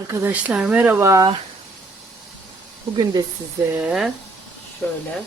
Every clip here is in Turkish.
Arkadaşlar merhaba. Bugün de size şöyle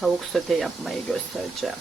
tavuk sote yapmayı göstereceğim.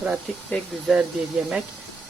Pratik ve güzel bir yemek.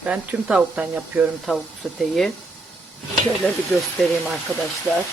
Ben tüm tavuktan yapıyorum tavuk soteyi. Şöyle bir göstereyim arkadaşlar.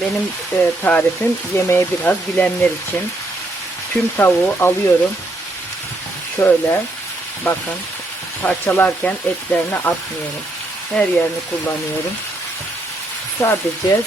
Benim e, tarifim yemeği biraz bilenler için. Tüm tavuğu alıyorum. Şöyle bakın parçalarken etlerini atmıyorum. Her yerini kullanıyorum. Sadece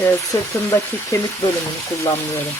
e, sırtındaki kemik bölümünü kullanmıyorum.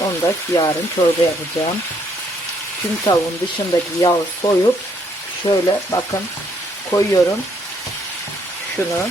Onu da yarın çorba yapacağım. Tüm tavuğun dışındaki yağı soyup şöyle bakın koyuyorum. Şunu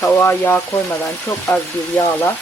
tavuğa yağ koymadan çok az bir yağla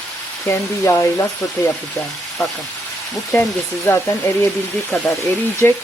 kendi yağıyla sote yapacağım. Bakın bu kendisi zaten eriyebildiği kadar eriyecek.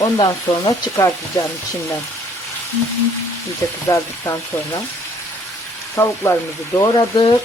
Ondan sonra çıkartacağım içinden. İyice kızardıktan sonra tavuklarımızı doğradık.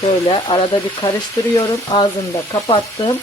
Şöyle arada bir karıştırıyorum. Ağzını da kapattım.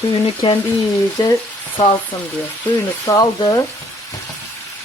Suyunu kendi iyice salsın diyor. Suyunu saldı.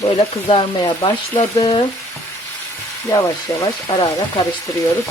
Böyle kızarmaya başladı. Yavaş yavaş ara ara karıştırıyoruz.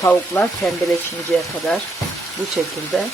Tavuklar pembeleşinceye kadar bu şekilde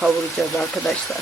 kavuracağız arkadaşlar.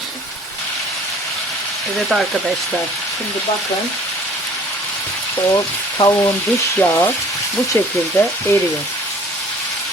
Evet arkadaşlar şimdi bakın o tavuğun dış yağı bu şekilde eriyor.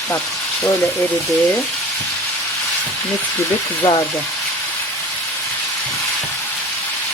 Bak böyle eridi. Mis gibi kızardı.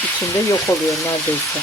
İçinde yok oluyor neredeyse.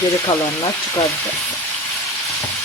Geri kalanlar çıkaracağız.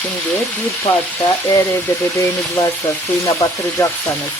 Şimdi bir parça eğer evde bebeğiniz varsa suyuna batıracaksanız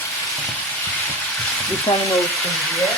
vitamin olsun diye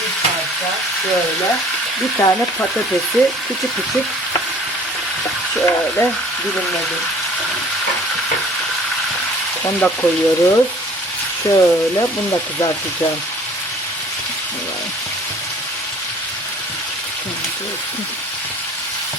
bir parça şöyle bir tane patatesi küçük küçük şöyle dilimledim. Onu da koyuyoruz. Şöyle bunu da kızartacağım.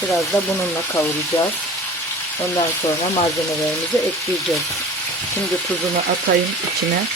Biraz da bununla kavuracağız. Ondan sonra malzemelerimizi ekleyeceğiz. Şimdi tuzunu atayım içine.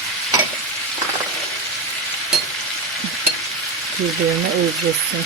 Birbirine özlesin.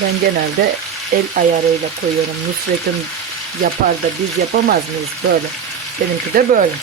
Ben genelde el ayarıyla koyuyorum. Nusret'in yapar da biz yapamaz mıyız? Böyle. Benimki de böyle.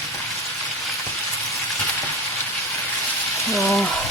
Oh,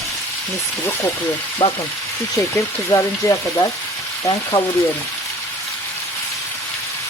mis gibi kokuyor. Bakın şu şekil kızarıncaya kadar ben kavuruyorum.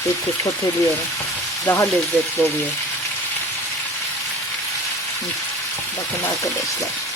Eti soteliyorum. Daha lezzetli oluyor. Bakın arkadaşlar.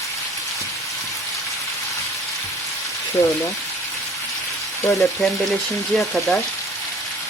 Şöyle böyle pembeleşinceye kadar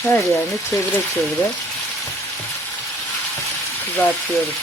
her yerini çevire çevire kızartıyoruz.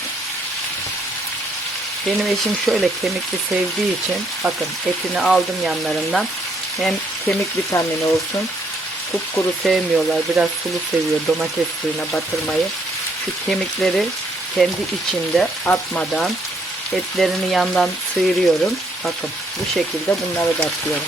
Benim eşim şöyle kemikli sevdiği için bakın etini aldım yanlarından. Hem kemik vitamini olsun. Kupkuru sevmiyorlar. Biraz sulu seviyor domates suyuna batırmayı. Şu kemikleri kendi içinde atmadan etlerini yandan sıyırıyorum. Bakın bu şekilde bunları da atıyorum.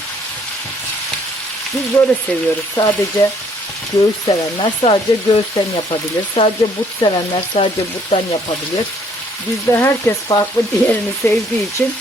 Biz böyle seviyoruz. Sadece göğüs sevenler sadece göğüsten yapabilir. Sadece but sevenler sadece buttan yapabilir. Bizde herkes farklı diğerini sevdiği için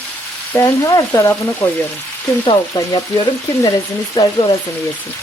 ben her tarafını koyuyorum. Tüm tavuktan yapıyorum. Kim neresini isterse orasını yesin.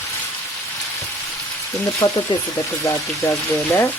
Şimdi patatesi de kızartacağız böyle.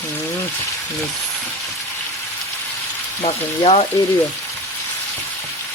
Hmm, mis. Bakın yağ eriyor.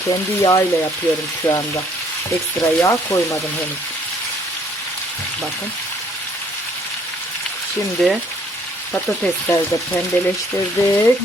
Kendi yağ ile yapıyorum şu anda. Ekstra yağ koymadım henüz. Bakın. Şimdi patatesleri de pembeleştirdik.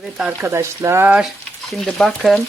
Evet arkadaşlar. Şimdi bakın.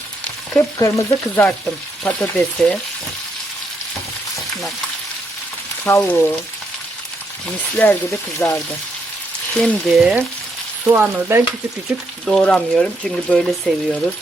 Kıpkırmızı kızarttım patatesi. Bak. Tavuğu. Misler gibi kızardı. Şimdi soğanı ben küçük küçük doğramıyorum. Çünkü böyle seviyoruz.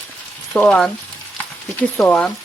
Soğan, iki soğan,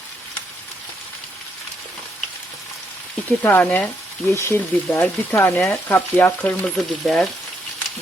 iki tane yeşil biber, bir tane kapya kırmızı biber,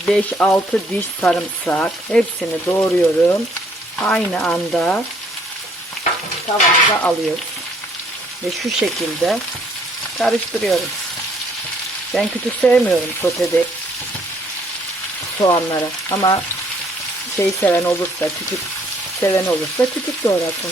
5-6 diş sarımsak. Hepsini doğruyorum. Aynı anda tavada alıyoruz. Ve şu şekilde karıştırıyorum. Ben küçük sevmiyorum sotede soğanları ama şey seven olursa, küçük seven olursa küçük doğrasın.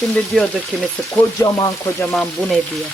Şimdi diyordur kimisi kocaman kocaman bu ne diyor.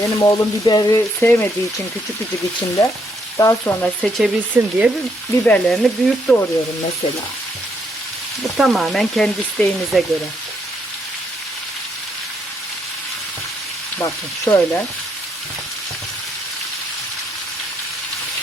Benim oğlum biberi sevmediği için küçük küçük içinde daha sonra seçebilsin diye bi- biberlerini büyük doğruyorum mesela. Bu tamamen kendi isteğinize göre. Bakın şöyle.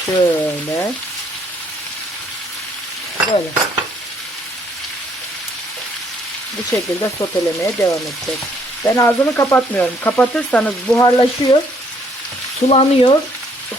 Şöyle. Böyle. Bu şekilde sotelemeye devam edeceğiz. Ben ağzını kapatmıyorum. Kapatırsanız buharlaşıyor, sulanıyor,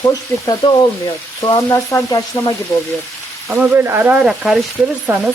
hoş bir tadı olmuyor. Soğanlar sanki haşlama gibi oluyor. Ama böyle ara ara karıştırırsanız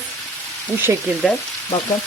bu şekilde bakın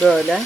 böyle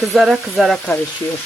kızara kızara karışıyor.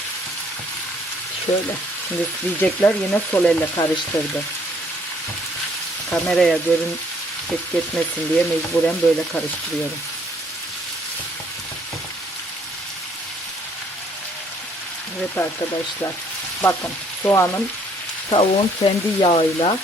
Şöyle. Şimdi diyecekler yine sol elle karıştırdı. Kameraya görün etki etmesin diye mecburen böyle karıştırıyorum. Evet arkadaşlar. Bakın soğanın tavuğun kendi yağıyla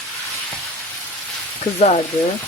kızardı.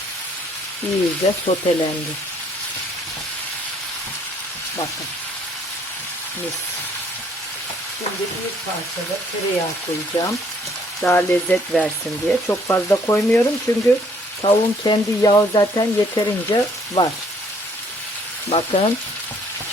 İyice sotelendi. Bakın. Mis. Şimdi bir parça da tereyağı koyacağım. Daha lezzet versin diye. Çok fazla koymuyorum çünkü tavuğun kendi yağı zaten yeterince var. Bakın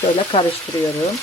şöyle karıştırıyorum.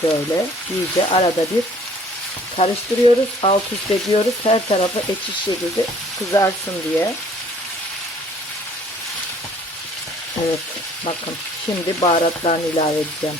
Şöyle iyice arada bir karıştırıyoruz. Alt üst ediyoruz. Her tarafı eşit şekilde kızarsın diye. Evet bakın şimdi baharatlarını ilave edeceğim.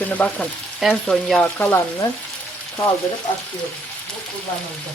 Şunu bakın. En son yağ kalanını kaldırıp atıyoruz. Bu kullanıldı.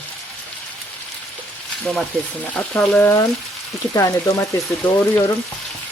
Domatesini atalım. İki tane domatesi doğruyorum.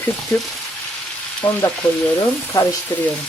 Küp küp. Onu da koyuyorum. Karıştırıyorum.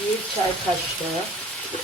Bir çay kaşığı.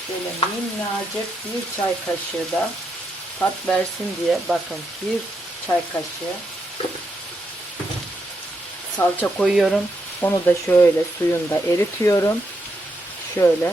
Şöyle minnacık bir çay kaşığı da tat versin diye bakın bir çay kaşığı salça koyuyorum. Onu da şöyle suyunda eritiyorum. Şöyle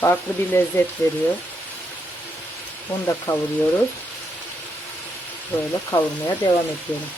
farklı bir lezzet veriyor. Bunu da kavuruyoruz. Böyle kavurmaya devam ediyorum.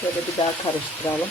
Şöyle bir daha karıştıralım.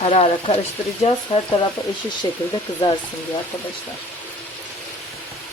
Ara ara karıştıracağız. Her tarafı eşit şekilde kızarsın diye arkadaşlar.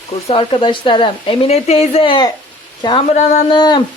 Kurs arkadaşlarım. Emine teyze. Kamuran Hanım.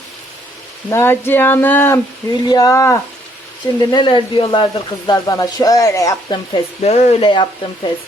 Naciye Hanım, Hülya. Şimdi neler diyorlardır kızlar bana. Şöyle yaptım pes, böyle yaptım pes.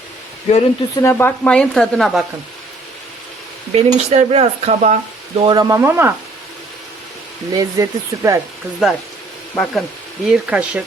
Görüntüsüne bakmayın, tadına bakın. Benim işler biraz kaba, doğramam ama lezzeti süper kızlar. Bakın bir kaşık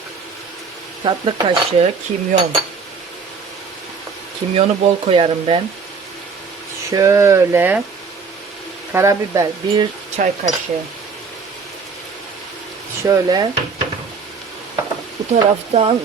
tatlı kaşığı kimyon. Kimyonu bol koyarım ben. Şöyle karabiber bir çay kaşığı şöyle. Bu taraftan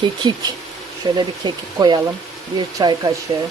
kekik. Şöyle bir kekik koyalım. Bir çay kaşığı.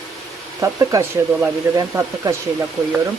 Tatlı kaşığı da olabilir. Ben tatlı kaşığıyla koyuyorum.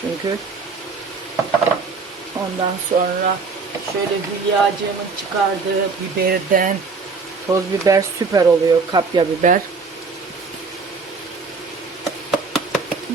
Çünkü ondan sonra şöyle hülyacığımın çıkardığı biberden toz biber süper oluyor. Kapya biber.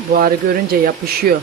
Buharı görünce yapışıyor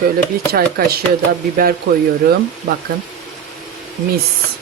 Şöyle bir çay kaşığı da biber koyuyorum. Bakın. Mis.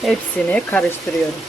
Hepsini karıştırıyorum.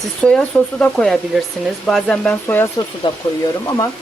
Siz soya sosu da koyabilirsiniz. Bazen ben soya sosu da koyuyorum ama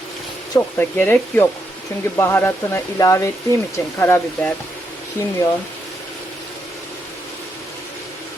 çok da gerek yok. Çünkü baharatını ilave ettiğim için karabiber, kimyon.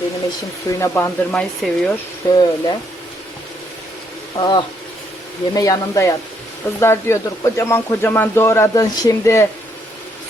Benim eşim suyuna bandırmayı seviyor. Şöyle. Ah, yeme yanında yat. Kızlar diyordur kocaman kocaman doğradın şimdi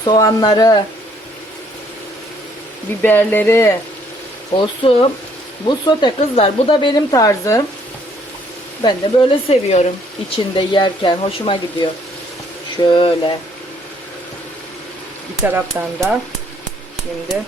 soğanları, biberleri olsun. Bu sote kızlar bu da benim tarzım. Ben de böyle seviyorum. İçinde yerken hoşuma gidiyor. Şöyle. Bir taraftan da şimdi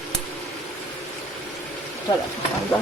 bu taraftan da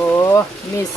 oh mis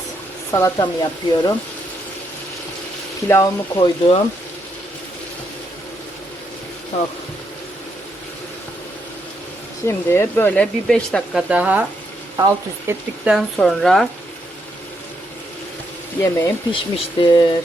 salatamı yapıyorum pilavımı koydum. Oh. Şimdi böyle bir 5 dakika daha alt üst ettikten sonra yemeğim pişmiştir.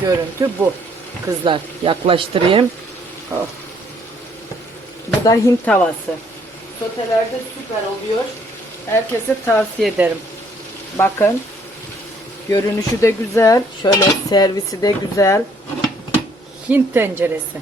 Görüntü bu. Kızlar yaklaştırayım. Oh. Bu da Hint tavası. Sotelerde süper oluyor. Herkese tavsiye ederim. Bakın. Görünüşü de güzel. Şöyle servisi de güzel. Hint tenceresi.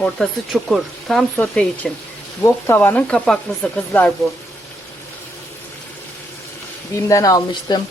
Ortası çukur. Tam sote için. Wok tavanın kapaklısı kızlar bu. Bim'den almıştım.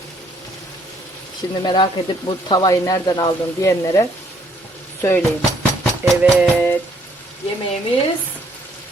Şimdi merak edip bu tavayı nereden aldın diyenlere söyleyeyim. Evet. Yemeğimiz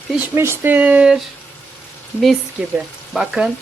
pişmiştir. Mis gibi. Bakın.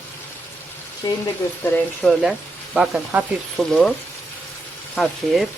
Şeyini de göstereyim şöyle. Bakın hafif sulu. Hafif.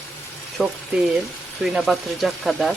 Çok değil. Suyuna batıracak kadar.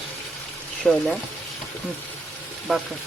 Şöyle. Bakın.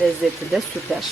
Lezzeti de süper.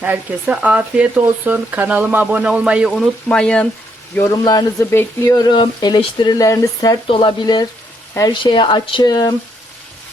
Herkese afiyet olsun. Kanalıma abone olmayı unutmayın. Yorumlarınızı bekliyorum. Eleştirileriniz sert olabilir. Her şeye açığım.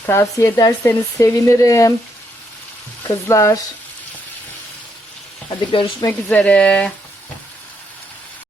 Tavsiye ederseniz sevinirim. Kızlar. Hadi görüşmek üzere.